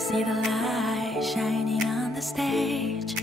see the light shining on the stage.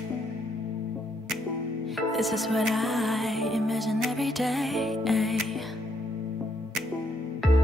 This is what I imagine every day.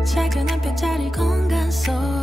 작은 한 뼘짜리 공간 속.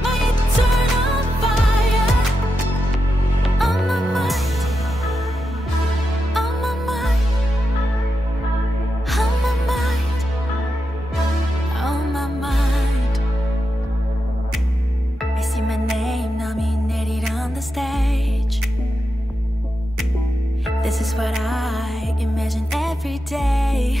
what I imagine every day.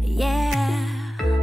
Yeah.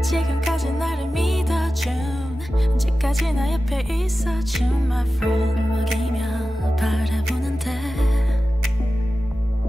지금까지 나를 믿어준 언제까지 나 옆에 있어준 my friend. 먹이며 바라보는데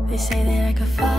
They say that I could fall.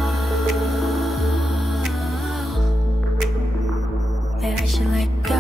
That I should let go.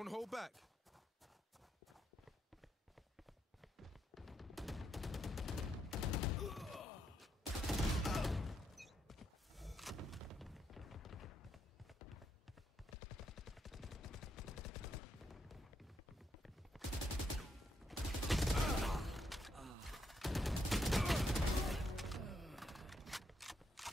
Don't hold back.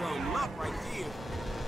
done. Not right here.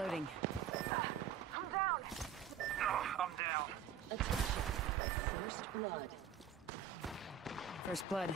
Reloading. I'm down! Oh, I'm down. Attention. First blood. First blood.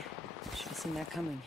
Should have seen that coming.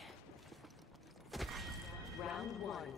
Round one.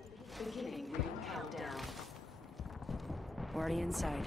Beginning ring countdown. Already inside.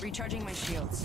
Recharging my shields.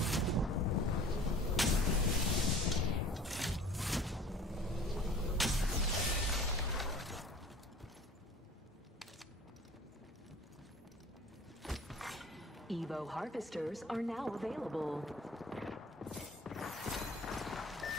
Evo harvesters are now available.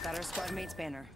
Got our squad mate's banner.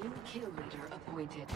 New kill leader appointed.